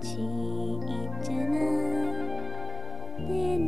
ちっちゃな手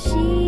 心。